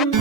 Головка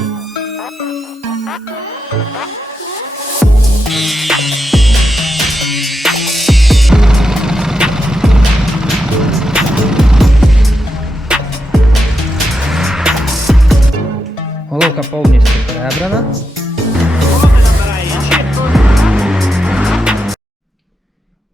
повністю перебрана.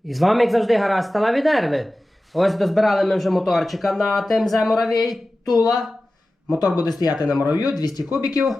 І з вами, як завжди, гаразд стала Нерви. Ось дозбирали ми вже моторчика на ТМЗ Моровій Тула. Мотор буде стояти на моров'ю, 200 кубіків.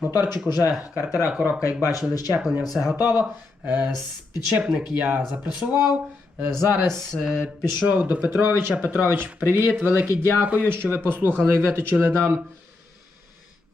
Моторчик уже картера, коробка, як бачили, щеплення, все готово. Е, Підшипник я запресував. Е, Зараз е, пішов до Петровича. Петрович, привіт! Велике дякую, що ви послухали і виточили нам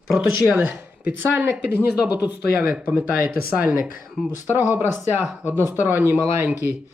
Проточили під сальник під гніздо, бо тут стояв, як пам'ятаєте, сальник старого образця, односторонній маленький.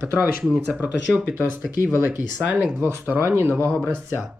Петрович мені це проточив під ось такий великий сальник двосторонній нового образця.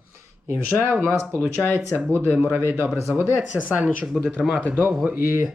І вже у нас, виходить, буде муравей добре заводитися, сальничок буде тримати довго і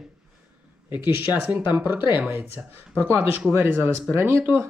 якийсь час він там протримається. Прокладочку вирізали з пираніту,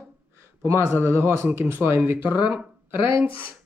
помазали легосеньким слоєм Віктор Рейнс.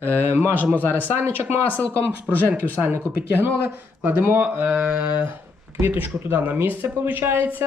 Е, мажемо зараз сальничок маселком, з пружинки в сальнику підтягнули, кладемо е, квіточку туди на місце, виходить.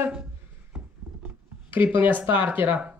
Кріплення стартера.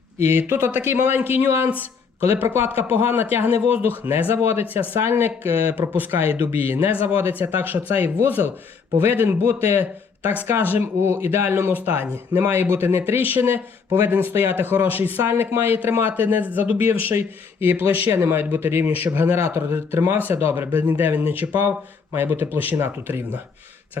І тут от такий маленький нюанс. Коли прокладка погана тягне воздух, не заводиться. Сальник е, пропускає дубії, не заводиться. Так що цей вузол повинен бути, так скажем, у ідеальному стані. Не має бути не тріщини, повинен стояти хороший сальник, має тримати, не задубівший. І площини мають бути рівні, щоб генератор тримався добре, бо ніде він не чіпав, має бути площина тут рівна. Це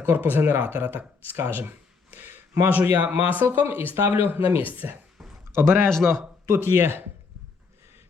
корпус генератора, так скажемо. Мажу я маселком і ставлю на місце. Обережно тут є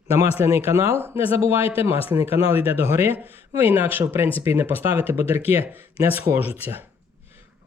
намасляний канал, не забувайте, масляний канал йде догори. Ви інакше, в принципі, не поставите, бо дирки не схожуться.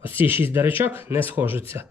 Ось ці шість дирочок не схожуться.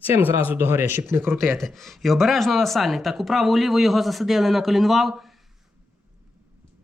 Цим зразу догори, щоб не крутити. І обережно на сальник. Так управо уліво його засадили на колінвал.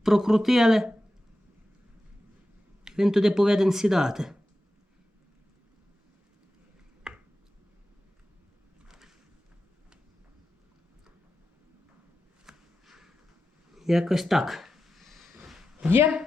Прокрутили. Він туди повинен сідати. Якось так. Є.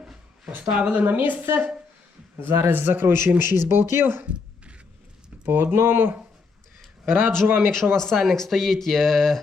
Поставили на місце. Зараз закручуємо 6 болтів. По одному. Раджу вам, якщо у вас сальник стоїть е,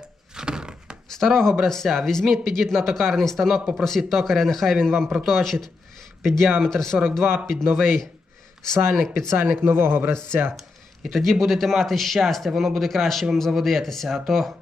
старого образця, візьміть, підіть на токарний станок, попросіть токаря, нехай він вам проточить під діаметр 42, під новий сальник, під сальник нового образця. І тоді будете мати щастя, воно буде краще вам заводитися. А то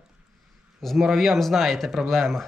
з муравйом знаєте проблема.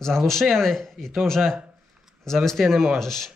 Заглушили і то вже завести не можеш.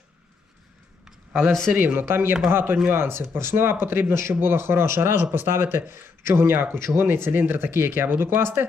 Але все рівно, там є багато нюансів. Поршнева потрібно, щоб була хороша. Ражу поставити чугуняку. Чугунний циліндр такий, як я буду класти.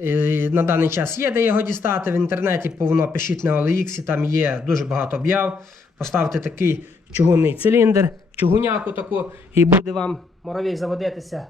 І на даний час є де його дістати в інтернеті, повно пишіть на OLX, там є дуже багато об'яв. Поставте такий чугунний циліндр, чугуняку таку, і буде вам моровій заводитися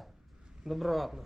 добротно.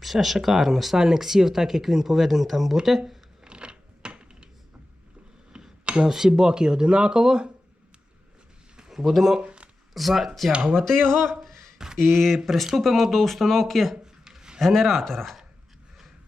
Все шикарно. Сальник сів так, як він повинен там бути. На всі боки одинаково. Будемо затягувати його і приступимо до установки генератора.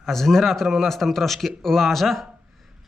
А з генератором у нас там трошки лажа.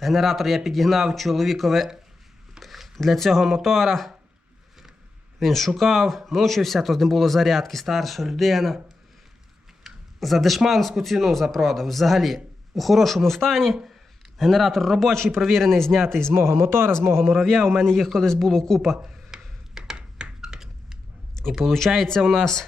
Генератор я підігнав чоловікові для цього мотора. Він шукав, мучився, то не було зарядки, старша людина. За дешманську ціну запродав. Взагалі у хорошому стані. Генератор робочий, провірений, знятий з мого мотора, з мого мурав'я. У мене їх колись було купа. І виходить, у нас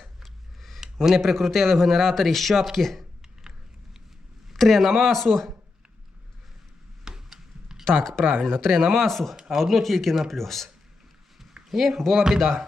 вони прикрутили в генераторі щотки. Три на масу. Так, правильно, три на масу, а одну тільки на плюс. І була біда.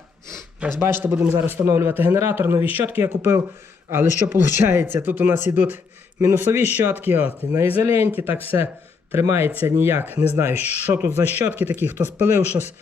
Ось бачите, будемо зараз встановлювати генератор, нові щотки я купив. Але що виходить? Тут у нас йдуть мінусові щотки, от, на ізоленті, так все тримається ніяк. Не знаю, що тут за щотки такі, хто спилив щось.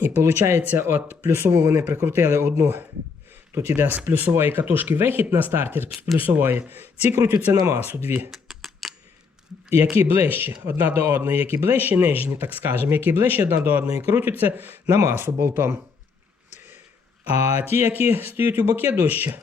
І виходить, от плюсову вони прикрутили одну. Тут іде з плюсової катушки вихід на стартер з плюсової. Ці крутяться на масу дві. Які ближче одна до одної, які ближче, нижні, так скажемо, які ближче одна до одної, крутяться на масу болтом. А ті, які стоять у боки дужче,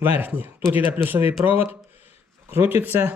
верхні, тут йде плюсовий провод, крутяться,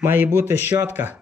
має бути щотка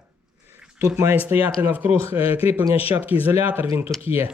Тут має стояти навкруг е, кріплення щотки ізолятор, він тут є.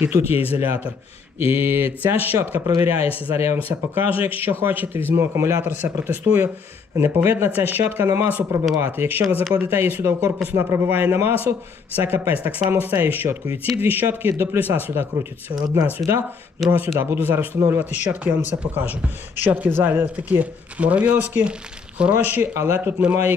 І тут є ізолятор. І ця щотка провіряється. Зараз я вам все покажу, якщо хочете. Візьму акумулятор, все протестую. Не повинна ця щотка на масу пробивати. Якщо ви закладете її сюди в корпус, вона пробиває на масу, все капець. Так само з цією щоткою. Ці дві щотки до плюса сюди крутяться. Одна сюди, друга сюди. Буду зараз встановлювати щотки, я вам все покажу. Щотки взагалі такі моровйовські, хороші, але тут немає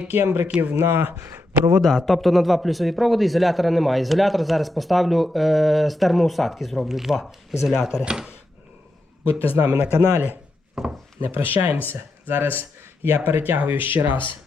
кембриків на провода. Тобто на два плюсові проводи ізолятора немає. Ізолятор зараз поставлю е, з термоусадки, зроблю два ізолятори. Будьте з нами на каналі. Не прощаємося. Зараз я перетягую ще раз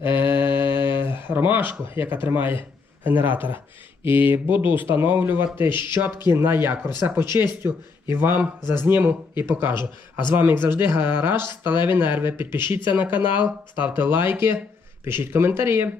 е, ромашку, яка тримає генератора. І буду встановлювати щотки на якор. Все почистю і вам зазніму і покажу. А з вами, як завжди, гараж Сталеві Нерви. Підпишіться на канал, ставте лайки, пишіть коментарі.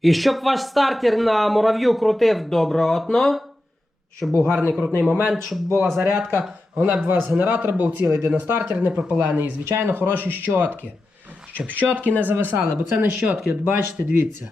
І щоб ваш стартер на мурав'ю крутив добротно, щоб був гарний крутний момент, щоб була зарядка, головне б у вас генератор був цілий диностартер, не пропалений. І, звичайно, хороші щотки. Щоб щотки не зависали, бо це не щотки, от бачите, дивіться.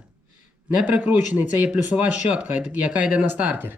Не прикручений, це є плюсова щотка, яка йде на стартер.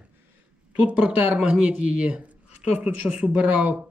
Тут протер магніт її. Хтось тут щось убирав.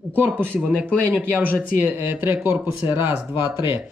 У корпусі вони клинють. Я вже ці е, три корпуси, раз, два, три,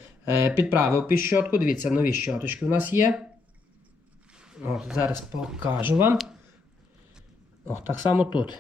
підправив під щотку. Дивіться, нові щоточки у нас є. От, зараз покажу вам. О, так само тут.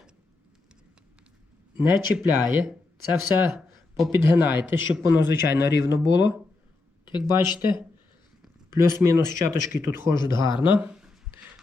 Не чіпляє. Це все попідгинайте, щоб воно, звичайно, рівно було. Як бачите. Плюс-мінус щоточки тут ходять гарно.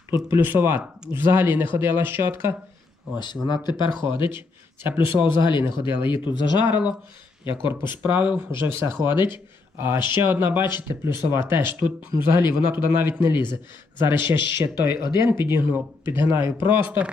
Тут плюсова взагалі не ходила щотка. Ось вона тепер ходить. Ця плюсова взагалі не ходила. Її тут зажарило. Я корпус справив, вже все ходить. А ще одна, бачите, плюсова теж тут ну, взагалі вона туди навіть не лізе. Зараз ще, ще той один підігну, підгинаю просто.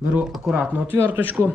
Беру акуратно отверточку.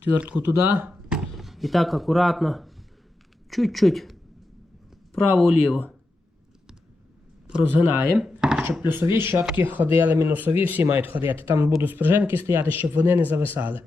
Отвертку туди. І так акуратно. Чуть-чуть. Право-ліво. Розгинаємо, щоб плюсові щотки ходили, мінусові всі мають ходити. Там будуть спружинки стояти, щоб вони не зависали.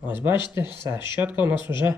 Ось, бачите, все, щотка у нас вже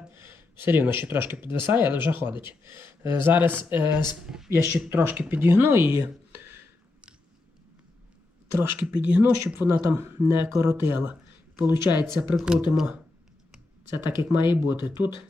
все рівно ще трошки підвисає, але вже ходить. Е, Зараз е, я ще трошки підігну її. Трошки підігну, щоб вона там не коротила. Получається, прикрутимо це так, як має бути. Тут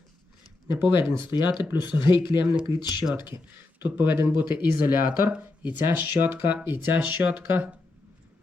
не повинен стояти плюсовий клемник від щотки. Тут повинен бути ізолятор, і ця щотка, і ця щотка,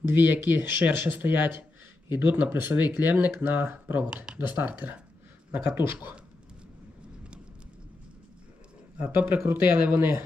дві, які ширше стоять, йдуть на плюсовий клемник на провод до стартера, на катушку. А то прикрутили вони.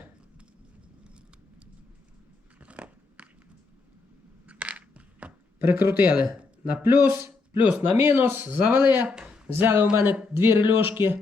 Прикрутили на плюс, плюс на мінус, завели. Взяли у мене дві релюшки.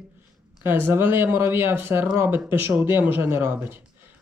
Каже, завели мурав'я, все робить, пішов дим, уже не робить.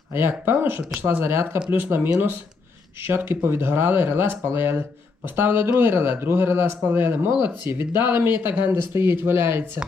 А як певно, що пішла зарядка плюс на мінус. Щотки повідгорали, реле спалили. Поставили друге реле, друге реле спалили. Молодці, віддали мені так ген, де стоїть, валяється.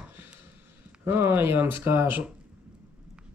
О, я вам скажу.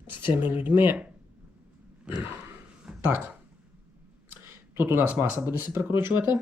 З цими людьми. Так. Тут у нас маса буде прикручувати.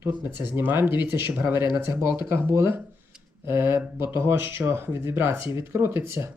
Тут ми це знімаємо. Дивіться, щоб гравери на цих болтиках були. Е, бо того, що від вібрації відкрутиться.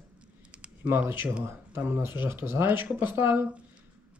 І мало чого. Там у нас вже хтось гаєчку поставив.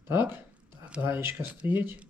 Так, так, гаєчка стоїть.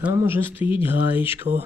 Там уже стоїть гаєчка.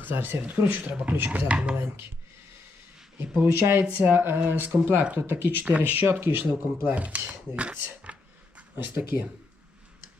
Так, зараз я відкручу, треба ключик взяти маленький. І виходить, з комплекту такі 4 щотки йшли в комплекті. Дивіться. Ось такі.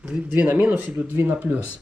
Дві, на мінус ідуть, дві на плюс.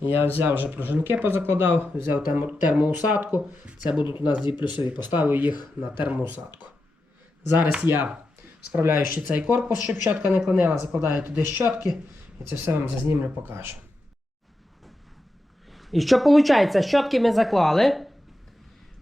Я взяв вже пружинки позакладав, взяв термоусадку. Це будуть у нас дві плюсові. Поставив їх на термоусадку. Зараз я справляю ще цей корпус, щоб щотка не клинила, закладаю туди щотки. І це все вам зазнімлю покажу. І що виходить? Щотки ми заклали.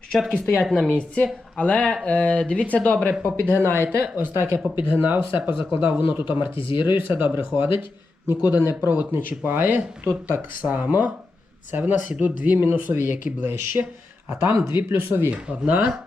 Щотки стоять на місці, але е, дивіться добре, попідгинайте. Ось так я попідгинав, все позакладав, воно тут амортизує, все добре ходить. Нікуди не провод не чіпає. Тут так само. Це в нас йдуть дві мінусові, які ближче. А там дві плюсові. Одна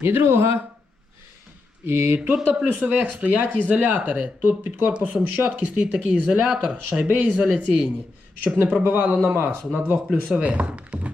і друга. І тут на плюсових стоять ізолятори. Тут під корпусом щотки стоїть такий ізолятор, шайби ізоляційні, щоб не пробивало на масу на двох плюсових.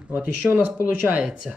От і що у нас виходить?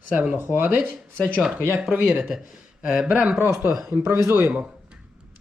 Все воно ходить, все чітко. Як провірити? Е, беремо просто імпровізуємо.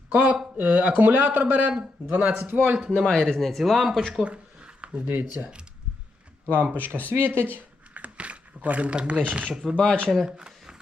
Ко, е, акумулятор беремо 12 вольт, немає різниці. Лампочку. Дивіться. Лампочка світить. Покладемо так ближче, щоб ви бачили.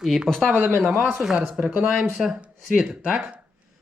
І поставили ми на масу, зараз переконаємося. Світить, так?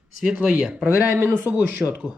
Світло є. Провіряємо мінусову щотку.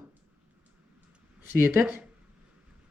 Світить.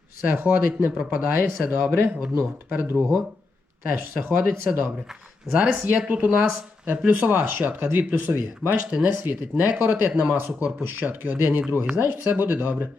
Все ходить, не пропадає, все добре. Одну, тепер другу. Теж все ходить, все добре. Зараз є тут у нас е, плюсова щотка, дві плюсові. Бачите, не світить, не коротить на масу корпус щотки, один і другий. Значить, все буде добре.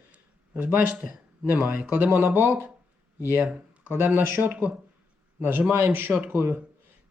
Ось бачите, немає. Кладемо на болт, є. Кладемо на щотку, нажимаємо щоткою.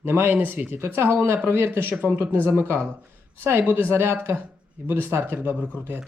Немає і не світить. То це головне провірте, щоб вам тут не замикало. Все, і буде зарядка, і буде стартер добре крутити.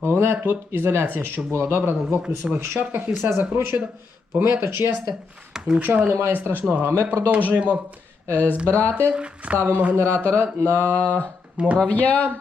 Головне тут ізоляція, щоб була добра на двох плюсових щотках і все закручено, помито, чисте, і нічого немає страшного. А ми продовжуємо е, збирати, ставимо генератора на мурав'я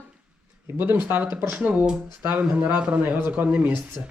і будемо ставити поршневу. Ставимо генератора на його законне місце.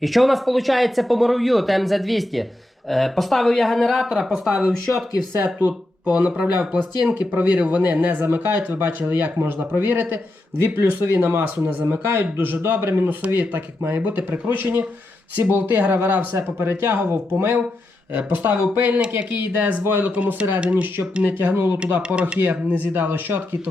І що у нас виходить по мурав'ю ТМЗ-200? Е, Поставив я генератора, поставив щотки, все тут понаправляв пластинки, провірив, вони не замикають. Ви бачили, як можна провірити. Дві плюсові на масу не замикають, дуже добре. Мінусові, так як має бути, прикручені. Всі болти гравера все поперетягував, помив. Е, Поставив пильник, який йде з войликом усередині, щоб не тягнуло туди порохи, не з'їдало щотки, то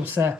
все.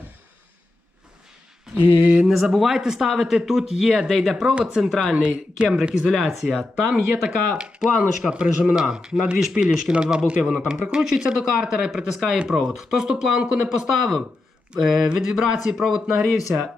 І не забувайте ставити, тут є, де йде провод центральний, кембрик ізоляція. Там є така планочка прижимна. На дві шпілішки, на два болти вона там прикручується до картера і притискає провод. Хтось ту планку не поставив, е, від вібрації провод нагрівся,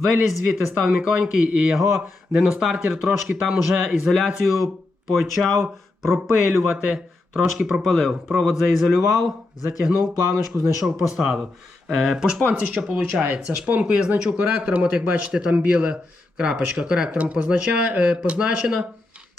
виліз звідти, став міконький, і його диностартер трошки там уже ізоляцію почав пропилювати. Трошки пропилив. Провод заізолював, затягнув планочку, знайшов, поставив. Е, по шпонці що виходить? Шпонку я значу коректором, от як бачите, там біла крапочка коректором познача, е, позначена.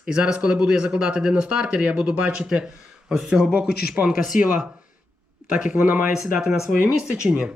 І зараз, коли буду я закладати диностартер, я буду бачити ось з цього боку, чи шпонка сіла, так як вона має сідати на своє місце, чи ні.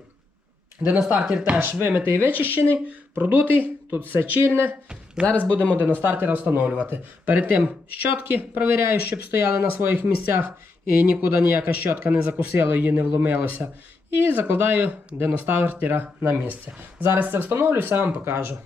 Диностартер теж вимитий і вичищений, продутий, тут все чільне. Зараз будемо диностартера встановлювати. Перед тим щотки провіряю, щоб стояли на своїх місцях і нікуди ніяка щотка не закусила, її не вломилося. І закладаю диностартера на місце. Зараз це встановлю, все вам покажу.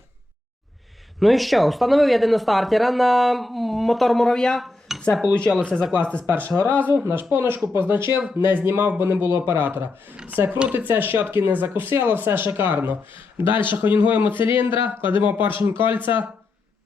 Ну і що, встановив я диностартера на мотор мурав'я. Це вийшло закласти з першого разу. На шпоночку позначив, не знімав, бо не було оператора. Все крутиться, щотки не закусило, все шикарно. Далі хонінгуємо циліндра, кладемо поршень кольця,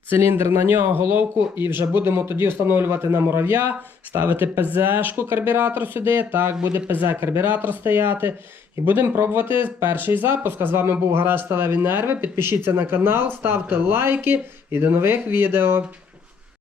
циліндр на нього, головку, і вже будемо тоді встановлювати на мурав'я, ставити ПЗ-шку карбюратор сюди. Так, буде ПЗ-карбюратор стояти. І будемо пробувати перший запуск. А з вами був Гараж Сталеві Нерви. Підпишіться на канал, ставте лайки і до нових відео.